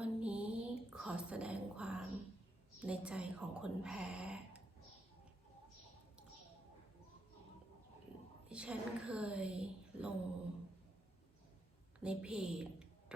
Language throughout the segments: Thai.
วันนี้ขอแสดงความในใจของคนแพ้ดิฉันเคยลงในเพจ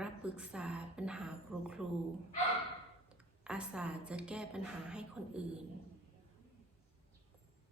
รับปรึกษาปัญหาครูครู อาสาจะแก้ปัญหาให้คนอื่น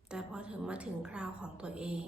แต่พอถึงมาถึงคราวของตัวเอง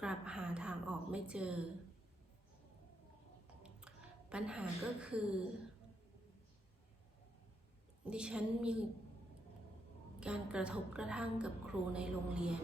กลับหาทางออกไม่เจอ ปัญหาก็คือ ดิฉันมีการกระทบกระทั่งกับครูในโรงเรียน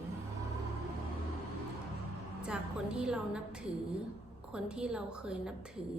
จากคนที่เรานับถือ คนที่เราเคยนับถือ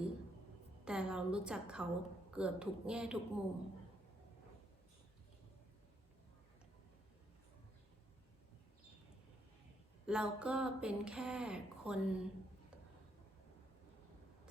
แต่เรารู้จักเขาเกือบทุกแง่ทุกมุม เราก็เป็นแค่คน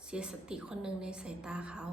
เสียสติคนหนึ่งในสายตาเขา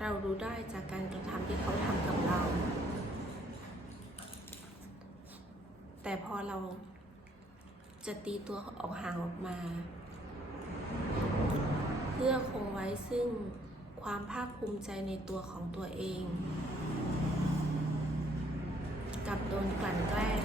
เรารู้ได้จากการกระทำที่เขาทำกับเรา แต่พอเราจะตีตัวออกห่างออกมา เพื่อคงไว้ซึ่งความภาคภูมิใจในตัวของตัวเอง กับโดนกลั่นแกล้ง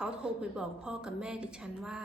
เขาโทรไปบอกพ่อกับแม่ดิฉันว่า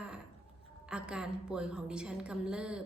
อาการป่วยของดิฉันกำเริบ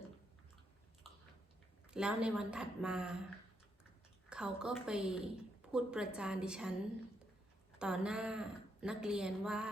แล้วในวันถัดมา เขาก็ไปพูดประจานดิฉัน ต่อหน้านักเรียนว่า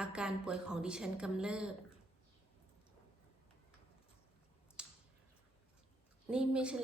อาการป่วยของดิฉันกำเริบ นี่ไม่ใช่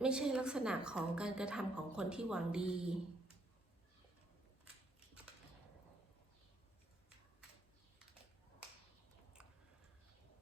ไม่ใช่ลักษณะของการกระทำของคนที่หวังดี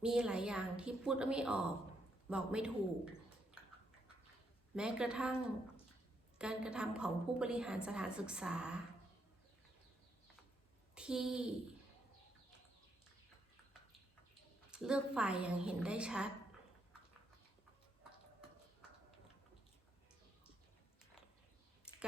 มีหลายอย่างที่พูดไม่ออก บอกไม่ถูก แม้กระทั่งการกระทำของผู้บริหารสถานศึกษา ที่ เลือกฝ่ายอย่างเห็นได้ชัด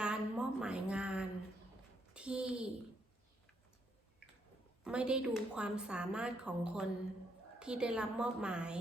การมอบหมายงานที่ ไม่ได้ดูความสามารถของคน ที่ได้รับมอบหมาย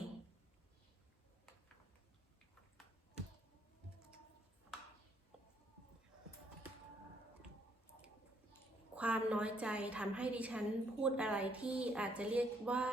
ความน้อยใจทำให้ดิฉันพูดอะไรที่อาจจะเรียกว่า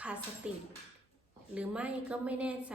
ขาดสติ หรือไม่ก็ไม่แน่ใจ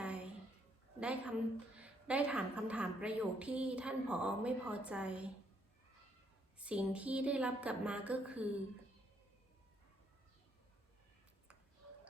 ได้คำได้ถามคำถามประโยคที่ท่านผออไม่พอใจ สิ่งที่ได้รับกลับมาก็คือ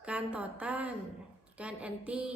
การต่อต้าน การแอนตี้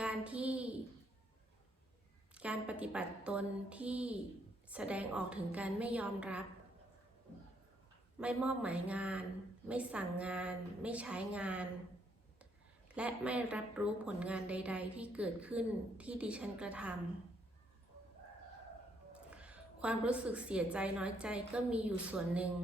การที่ การปฏิบัติตนที่แสดงออกถึงการไม่ยอมรับ ไม่มอบหมายงาน ไม่สั่งงาน ไม่ใช้งาน และไม่รับรู้ผลงานใด ๆ ที่เกิดขึ้นที่ดิฉันกระทำความรู้สึกเสียใจน้อยใจก็มีอยู่ส่วนหนึ่ง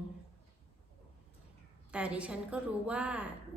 แต่ดิฉันก็รู้ว่า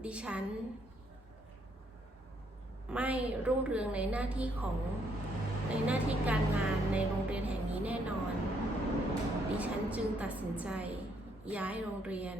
ดิฉัน ไม่รุ่งเรืองในหน้าที่ของในหน้าที่การงานในโรงเรียนแห่งนี้แน่นอน ดิฉันจึงตัดสินใจย้ายโรงเรียน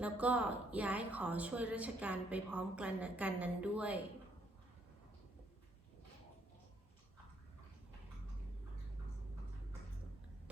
แล้วก็ย้ายขอช่วยราชการไปพร้อมกันกันนั้นด้วย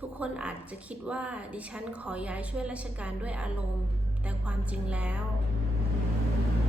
ทุกคนอาจจะคิดว่าดิฉันขอย้ายช่วยราชการด้วยอารมณ์ แต่ความจริงแล้ว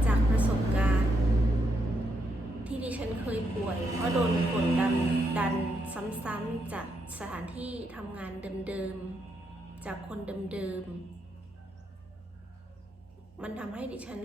จากประสบการณ์ ที่ดิฉันเคยป่วย เพราะโดนกดดันดันซ้ำๆจากสถานที่ทำงานเดิมๆ จากคนเดิมๆ มันทำให้ดิฉัน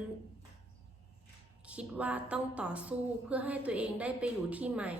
คิดว่าต้องต่อสู้เพื่อให้ตัวเองได้ไปอยู่ที่ใหม่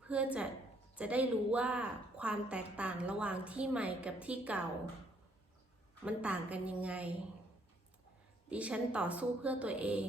เพื่อจะจะได้รู้ว่าความแตกต่างระหว่างที่ใหม่กับที่เก่า มันต่างกันยังไง ดิฉันต่อสู้เพื่อตัวเอง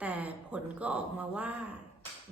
แต่ผลก็ออกมาว่า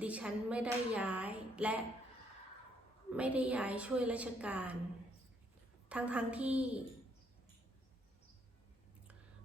ดิฉันไม่ได้ย้ายและไม่ได้ย้ายช่วยราชการ ทั้งๆทที่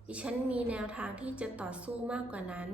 ดิฉันมีแนวทางที่จะต่อสู้มากกว่านั้น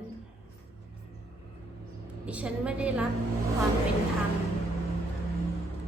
ดิฉันไม่ได้รับความเป็นธรรม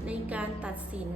ในการตัดสิน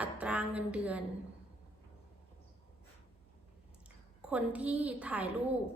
อัตราเงินเดือน คนที่ถ่ายรูป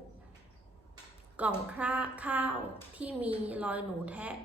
กล่องคราข้าวที่มีรอยหนูแทะ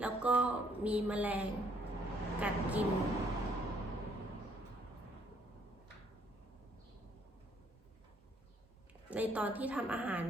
แล้วก็มีแมลงกัดกิน ในตอนที่ทำอาหาร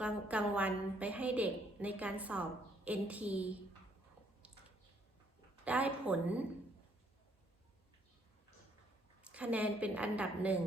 กลางกลางวันไปให้เด็กในการสอบ NT ได้ผล คะแนนเป็นอันดับหนึ่ง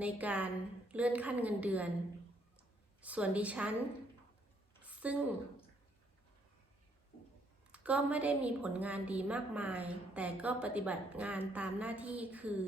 ในการเลื่อนขั้นเงินเดือน ส่วนดิฉัน ซึ่ง ก็ไม่ได้มีผลงานดีมากมาย แต่ก็ปฏิบัติงานตามหน้าที่คือ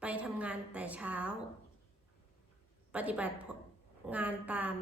ไปทำงานแต่เช้า ปฏิบัติงานตาม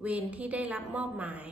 เวรที่ได้รับมอบหมาย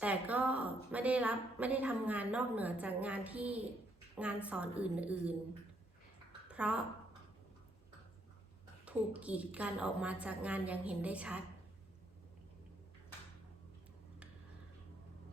แต่ก็ไม่ได้รับไม่ได้ทำงานนอกเหนือจากงานที่งานสอนอื่นๆ เพราะถูกกีดกันออกมาจากงานอย่างเห็นได้ชัด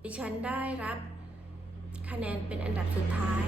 ดิฉันได้รับคะแนนเป็นอันดับสุดท้าย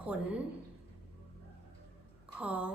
ผลของ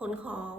ผลของ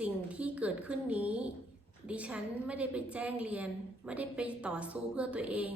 สิ่งที่เกิดขึ้นนี้ ดิฉันไม่ได้ไปแจ้งเรียน ไม่ได้ไปต่อสู้เพื่อตัวเอง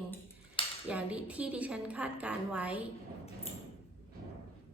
อย่างที่ดิฉันคาดการไว้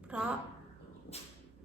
เพราะ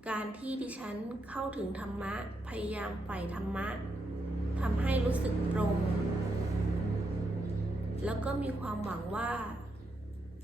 การที่ดิฉันเข้าถึงธรรมะ พยายามใฝ่ธรรมะทำให้รู้สึกโปร่งแล้วก็มีความหวังว่า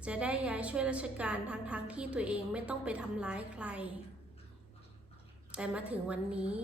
จะได้ย้ายช่วยราชการทั้งๆทที่ตัวเองไม่ต้องไปทำร้ายใคร แต่มาถึงวันนี้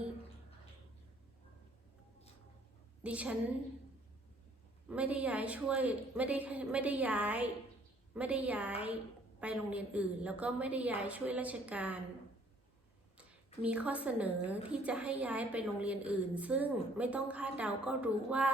ดิฉัน ไม่ได้ย้ายช่วยไม่ได้ไม่ได้ย้าย ไม่ได้ย้ายไปโรงเรียนอื่น แล้วก็ไม่ได้ย้ายช่วยราชการ มีข้อเสนอที่จะให้ย้ายไปโรงเรียนอื่น ซึ่งไม่ต้องคาดเดาก็รู้ว่า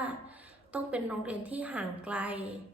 ต้องเป็นโรงเรียนที่ห่างไกล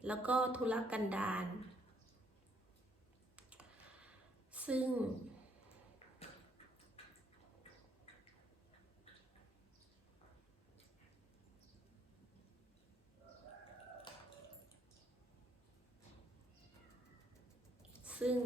แล้วก็ทุรกันดารซึ่ง ซึ่ง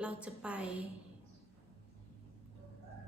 เราจะไป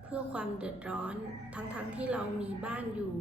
เพื่อความเดือดร้อนทั้งๆทที่เรามีบ้านอยู่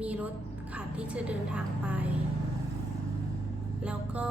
มีรถขับที่จะเดินทางไป แล้วก็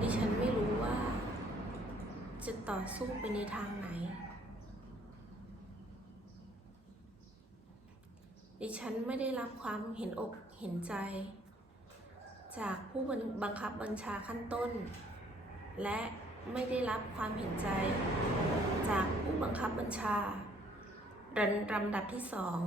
ดิฉันไม่รู้ว่า จะ ต่อสู้ไปในทางไหน ดิฉันไม่ได้รับความเห็นอกเห็นใจ จากผู้บังคับบัญชาขั้นต้น และไม่ได้รับความเห็นใจ จากผู้บังคับบัญชาระลำดับที่สอง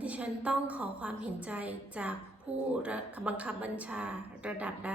ดิฉันต้องขอความเห็นใจจาก ผู้ระบังคับบัญชาระดับใด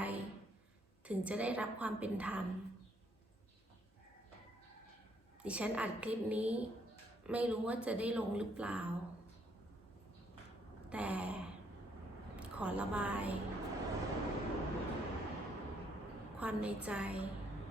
ถึงจะได้รับความเป็นธรรม ดิฉันอัดคลิปนี้ ไม่รู้ว่าจะได้ลงหรือเปล่า แต่ขอระบาย ความในใจ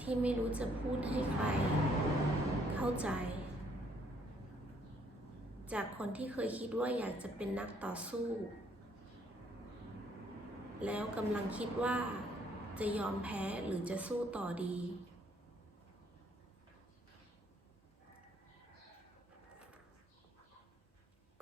ที่ไม่รู้จะพูดให้ใคร เข้าใจ จากคนที่เคยคิดว่าอยากจะเป็นนักต่อสู้ แล้วกำลังคิดว่าจะยอมแพ้หรือจะสู้ต่อดี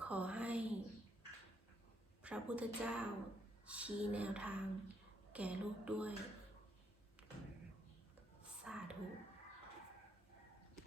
ขอให้ พระพุทธเจ้าชี้แนวทางแก่ลูกด้วย